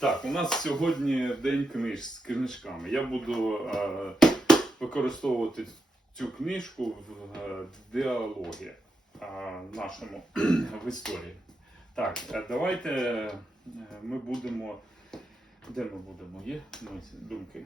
Так, у нас сьогодні день книж з книжками. Я буду е, використовувати цю книжку в е, діалогі е, нашому в історії. Так, е, давайте е, ми будемо. Де ми будемо? Є думки?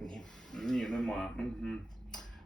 Ні. Ні, нема. Угу.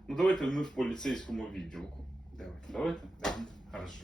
Ну давайте ми в поліцейському відділку. Давайте. Давайте? Хорошо.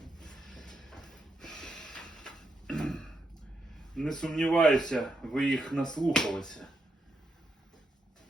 Не сумніваюся, ви їх наслухалися.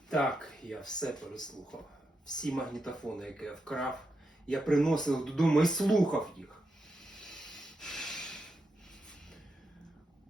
Так, я все переслухав. Всі магнітофони, які я вкрав, я приносив додому і слухав їх.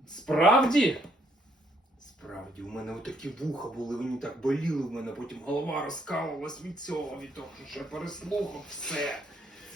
Справді? Справді, у мене отакі вуха були, вони так боліли в мене, потім голова розкалувалась від цього, від того, що я переслухав все.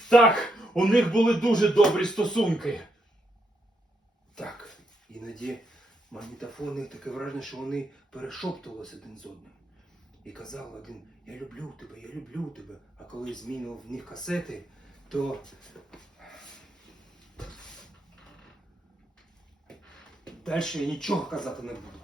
Так, у них були дуже добрі стосунки. Так, іноді магнітофони таке враження, що вони перешоптувалися один з одним. І казали один, я люблю тебе, я люблю тебе. А коли змінював в них касети, то. Далі я нічого казати не буду.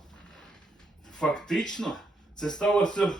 Фактично, це сталося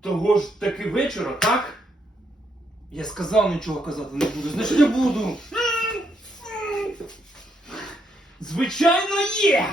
того ж таки вечора, так? Я сказав нічого казати не буду, значить не буду. Звичайно, є!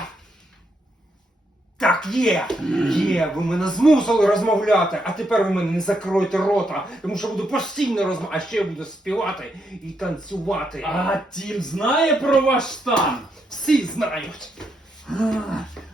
Так, є! Є! Ви мене змусили розмовляти, а тепер ви мене не закроєте рота, тому що буду постійно розмовляти, а ще я буду співати і танцювати. А тім знає про ваш стан. Всі знають.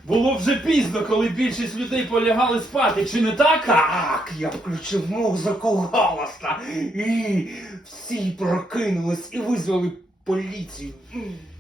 Було вже пізно, коли більшість людей полягали спати, чи не так? Так, я включив музику голосно, і всі прокинулись і визвали поліцію.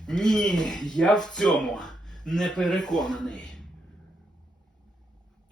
Ні, я в цьому не переконаний.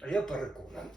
А я переконаний.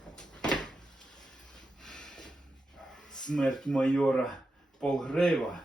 Смерть майора Полгрейва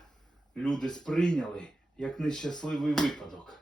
люди сприйняли як нещасливий випадок.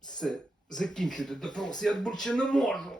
Все, закінчуйте допрос, я більше не можу.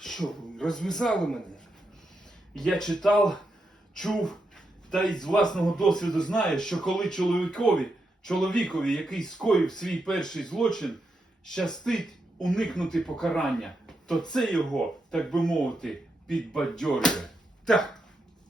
Що, ви розв'язали мене? Я читав, чув та й з власного досвіду знаю, що коли чоловікові, чоловікові, який скоїв свій перший злочин, щастить уникнути покарання, то це його, так би мовити, підбадьорює. Так,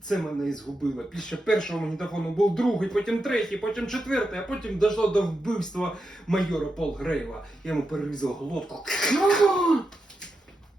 це мене і згубило. Після першого магнітофону був другий, потім третій, потім четвертий, а потім дійшло до вбивства майора Полгрейва. Я йому перерізав глотку.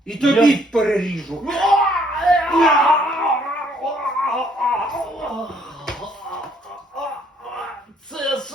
І тобі Я- переріжу.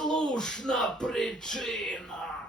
Слушна причина.